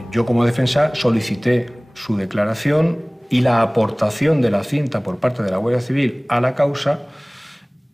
Eh, Yo como defensa solicité su declaración y la aportación de la cinta por parte de la Guardia Civil a la causa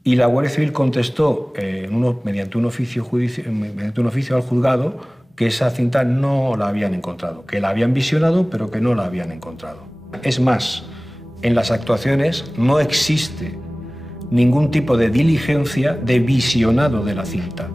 y la Guardia Civil contestó eh, mediante, un oficio judici- mediante un oficio al juzgado que esa cinta no la habían encontrado, que la habían visionado pero que no la habían encontrado. Es más, en las actuaciones no existe ningún tipo de diligencia de visionado de la cinta,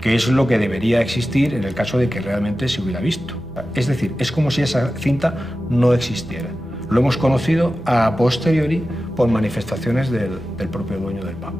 que es lo que debería existir en el caso de que realmente se hubiera visto. Es decir, es como si esa cinta no existiera. Lo hemos conocido a posteriori por manifestaciones del, del propio dueño del pub.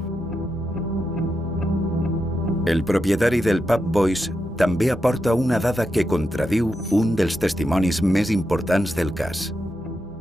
El propietari del pub Boys també aporta una dada que contradiu un dels testimonis més importants del cas.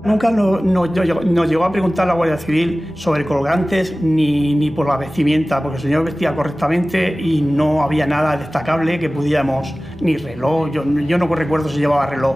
Nunca nos, llegó- a preguntar la Guardia Civil sobre colgantes ni, por la vestimenta, porque el señor vestía correctamente y no había nada destacable que pudiéramos, ni reloj, yo, no recuerdo si llevaba reloj,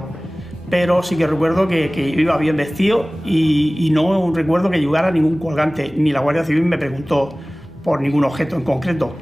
pero sí que recuerdo que, iba bien vestido y, y no recuerdo que llevara ningún colgante, ni la Guardia Civil me preguntó por ningún objeto en concreto.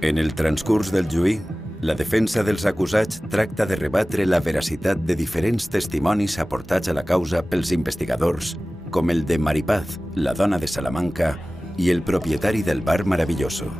En el transcurs del juí, la defensa dels acusats tracta de rebatre la veracitat de diferents testimonis aportats a la causa pels investigadors, com el de Maripaz, la dona de Salamanca, i el propietari del bar Maravilloso.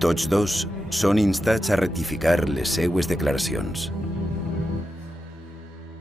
Tots dos són instats a rectificar les seues declaracions.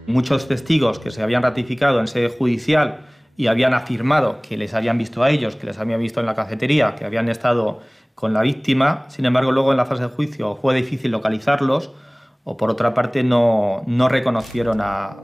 Muchos testigos que se habían ratificado en sede judicial y habían afirmado que les habían visto a ellos, que les habían visto en la cafetería, que habían estado con la víctima. Sin embargo, luego en la fase de juicio fue difícil localizarlos o por otra parte no, no reconocieron a,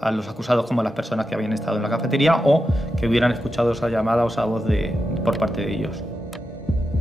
a los acusados como las personas que habían estado en la cafetería o que hubieran escuchado esa llamada o esa voz de, por parte de ellos.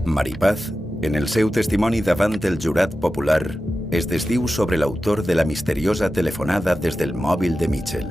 Maripaz, en el seu testimoni davant el jurat popular, es desdiu sobre l'autor de la misteriosa telefonada des del mòbil de Mitchell.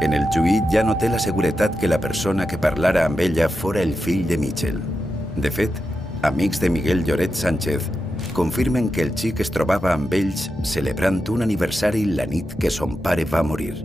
En el juí ja no té la seguretat que la persona que parlara amb ella fora el fill de Mitchell. De fet, amics de Miguel Lloret Sánchez confirmen que el xic es trobava amb ells celebrant un aniversari la nit que son pare va morir.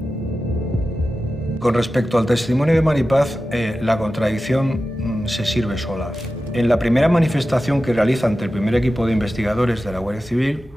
Con respecto al testimonio de Maripaz, eh, la contradicción mm, se sirve sola. En la primera manifestación que realiza ante el primer equipo de investigadores de la Guardia Civil,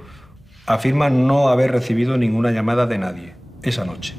afirma no haber recibido ninguna llamada de nadie esa noche.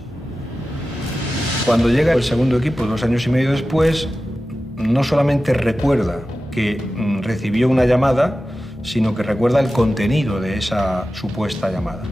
Cuando llega el segundo equipo, dos años y medio después, no solamente recuerda mm, recibió una llamada, sino que recuerda el contenido de esa supuesta llamada.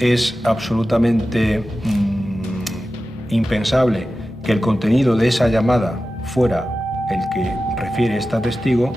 Es absolutamente mm, impensable que el contenido de esa llamada fuera el que refiere esta testigo,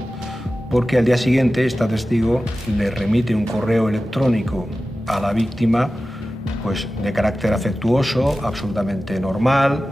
porque al día siguiente esta testigo le remite un correo electrónico a la víctima pues, de carácter afectuoso, absolutamente normal,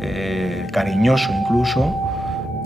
eh, cariñoso incluso,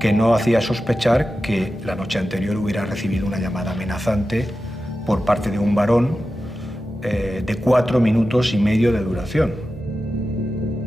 que no hacía sospechar que la noche anterior hubiera recibido una llamada amenazante por parte de un varón eh, de cuatro minutos y medio de duración.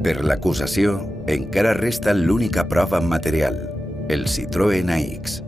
Per l'acusació, encara resta l'única prova material, el Citroën AX.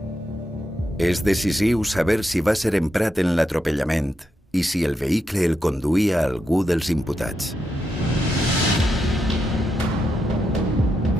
És decisiu saber si va ser emprat en l'atropellament i si el vehicle el conduïa algú dels imputats.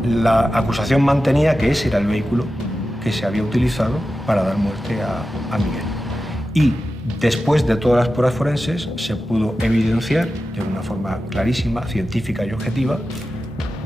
La acusación mantenía que ese era el vehículo que se había utilizado para dar muerte a, Miguel. Y después de todas las pruebas forenses se pudo evidenciar de una forma clarísima, científica y objetiva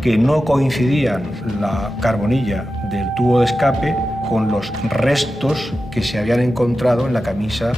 que no coincidían la carbonilla del tubo de escape con los restos que se habían encontrado en la camisa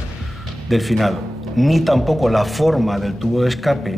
del finado, ni tampoco la forma del tubo de escape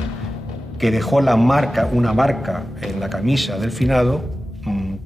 que dejó una marca en la camisa del finado,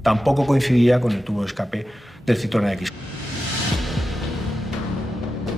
tampoco coincidía con el tubo de escape del Citroën X.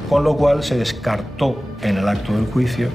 Con lo cual se descartó en el acto del juicio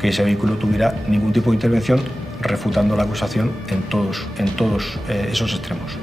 que ese vehículo tuviera ningún tipo de intervención refutando la acusación en todos, en todos eh, esos extremos.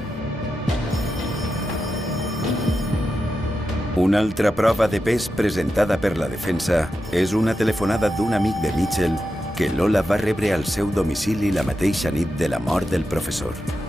Una altra prova de pes presentada per la defensa és una telefonada d'un amic de Mitchell que Lola va rebre al seu domicili la mateixa nit de la mort del profesor.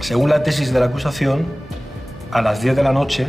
Según la tesis de la acusación, a las 10 de la noche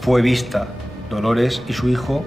fue vista Dolores y su hijo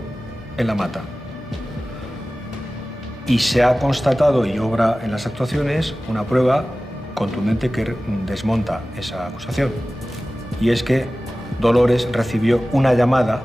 en la mata. Y se ha constatado y obra en las actuaciones una prueba contundente que desmonta esa acusación. Y es que Dolores recibió una llamada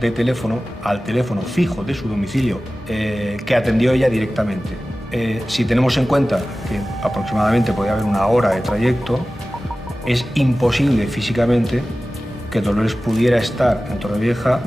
de teléfono al teléfono fijo de su domicilio eh, que atendió ella directamente. Eh, si tenemos en cuenta que aproximadamente podía haber una hora de trayecto, es imposible físicamente que Dolores pudiera estar en Torrevieja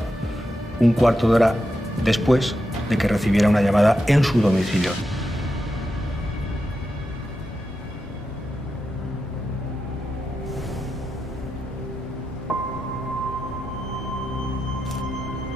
un cuarto de hora después de que recibiera una llamada en su domicilio.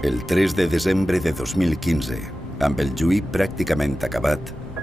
El 3 de desembre de 2015, amb el juí acabat,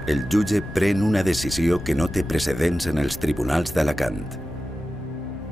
el jutge pren una decisió que no té precedents en els tribunals d'Alacant.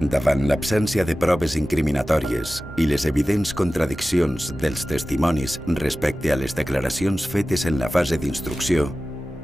Davant l'absència de proves incriminatòries i les evidents contradiccions dels testimonis respecte a les declaracions fetes en la fase d'instrucció,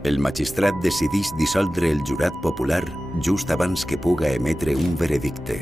el magistrat decideix dissoldre el jurat popular just abans que puga emetre un veredicte.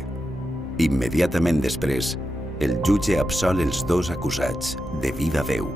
Immediatament després, el jutge absol els dos acusats de viva veu.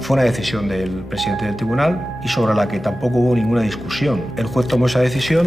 Fue una decisión del presidente del tribunal y sobre la que tampoco hubo ninguna discusión. El juez tomó esa decisión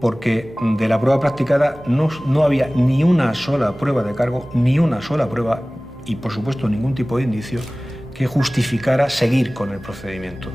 porque de la prueba practicada no, no había ni una sola prueba de cargo, ni una sola prueba y por supuesto ningún tipo de indicio que justificara seguir con el procedimiento.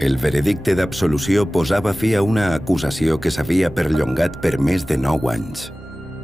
El veredicte d'absolució posava fi a una acusació que s'havia perllongat per més de 9 anys.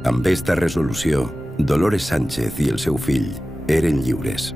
Amb esta resolució, Dolores Sánchez i el seu fill eren lliures.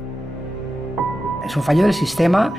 Es un fallo del sistema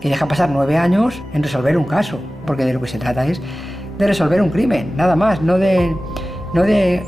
que deja pasar nueve años en resolver un caso, porque de lo que se trata es de resolver un crimen, nada más, no de, no de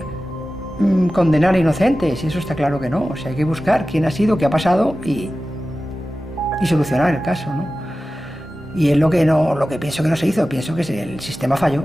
mm, condenar a inocentes, y eso está claro que no. O sea, hay que buscar quién ha sido, qué ha pasado y, y solucionar el caso, ¿no? Y es lo que, no, lo que pienso que no se hizo, pienso que el sistema falló.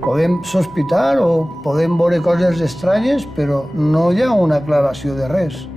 Podem sospitar o podem veure coses estranyes, no hi ha una aclaració de res.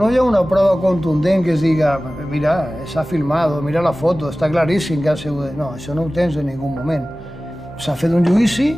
No hi ha una prova contundent que diga mira, s'ha filmat, mira la foto, està claríssim que ha sigut... No, això no ho tens en ningú moment. S'ha fet un judici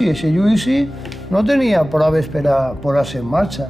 i aquest judici no tenia proves per a posar-se en.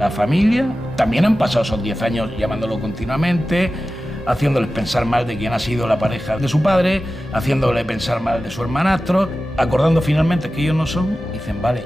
La familia también han pasado esos 10 años llamándolo continuamente, haciéndoles pensar mal de quién ha sido la pareja de su padre, haciéndole pensar mal de su hermanastro, acordando finalmente que ellos no son, dicen, vale,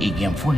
¿y quién fue?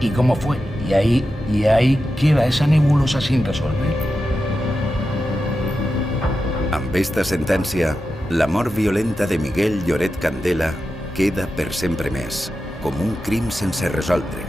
¿Y cómo fue? Y ahí, y ahí queda esa nebulosa sin resolver. Amb esta sentència, la mort violenta de Miguel Lloret Candela queda per sempre més, com un crim sense resoldre.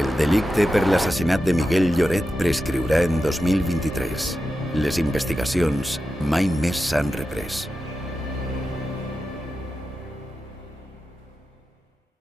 El delicte per l'assassinat de Miguel Lloret prescriurà en 2023. Les investigacions mai més s'han reprès.